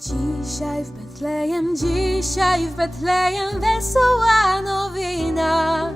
Dzisiaj w Betlejem, dzisiaj w Betlejem wesoła nowina,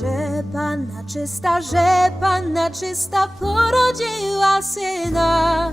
że Panna czysta, że Panna czysta porodziła syna.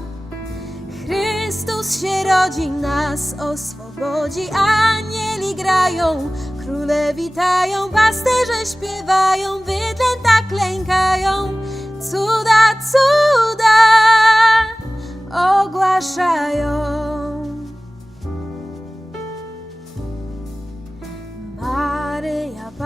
Chrystus się rodzi, nas oswobodzi, anieli grają, króle witają, pasterze śpiewają, bydlęta klękają, cuda, cuda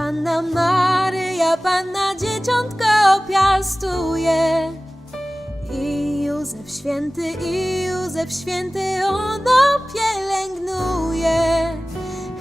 Panna, Maryja Panna, dzieciątko piastuje. I Józef święty, i Józef święty, ono pielęgnuje.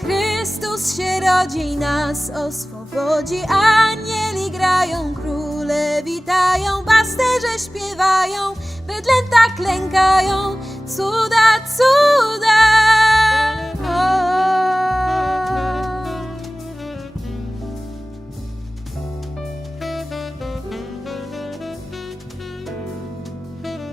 Chrystus się rodzi, nas oswobodzi, anieli grają, króle witają, pasterze śpiewają, bydlęta klękają, cuda, cuda.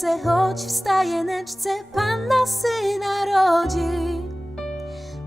Stajeneczce, chodź w stajeneczce, Panna syna rodzi.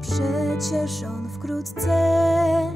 Przecież on wkrótce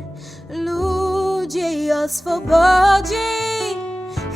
ludzi oswobodzi.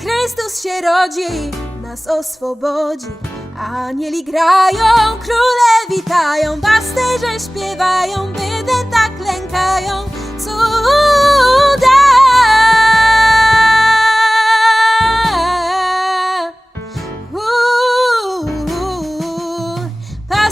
Chrystus się rodzi, nas oswobodzi. Anieli grają, króle witają, pasterze śpiewają, bydlęta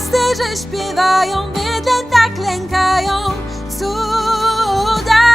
pasterze śpiewają, bydlę tak lękają. Cuda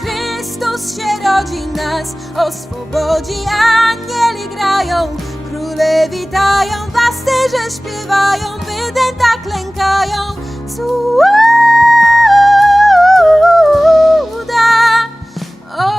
Chrystus się rodzi nas, o swobodzi anieli grają. Króle witają, pasterze śpiewają, bydlę tak lękają. Cuda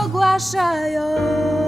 ogłaszają.